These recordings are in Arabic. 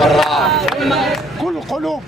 برا كل القلوب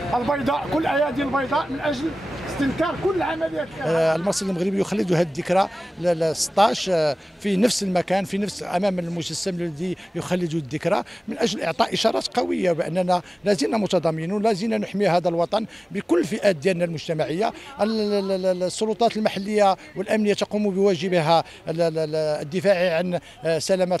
البيضاء كل أيادي البيضاء من أجل استنكار كل العمليات آه، المرصد المغربي يخلد هذه الذكرى. ل 16 آه، في نفس المكان في نفس أمام المجسم الذي يخلد الذكرى. من أجل إعطاء إشارات قوية بأننا لازلنا متضامنون لازلنا نحمي هذا الوطن بكل الفئات ديالنا المجتمعية. ال- ال- ال- السلطات المحلية والأمنية تقوم بواجبها ال- ال- ال- الدفاع عن آه، سلامه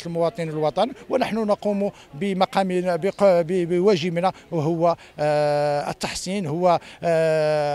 المواطنين والوطن ونحن نقوم بمقامنا بواجبنا وهو التحسين هو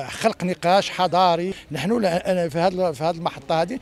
خلق نقاش حضاري نحن لا- في هذه في هذه المحطه هذه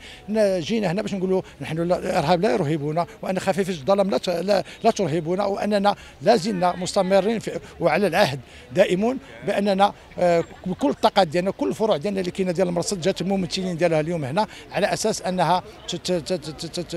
جينا هنا باش نقولوا نحن لا- الارهاب لا يرهبنا وان خفيفه الظلام لا لا, لا ترهبنا واننا لازلنا مستمرين في وعلى العهد دائمون باننا آه، بكل الطاقات ديالنا كل الفروع ديالنا اللي كاينة ديال المرصد جات الممثلين ديالها اليوم هنا على أساس انها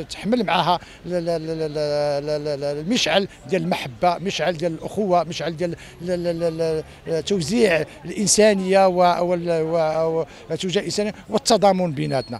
تحمل معها المشعل ديال المحبه مشعل ديال الاخوه مشعل ديال توزيع الانسانيه و- وال- و- وتوزيع الانسانيه والتضامن بيناتنا.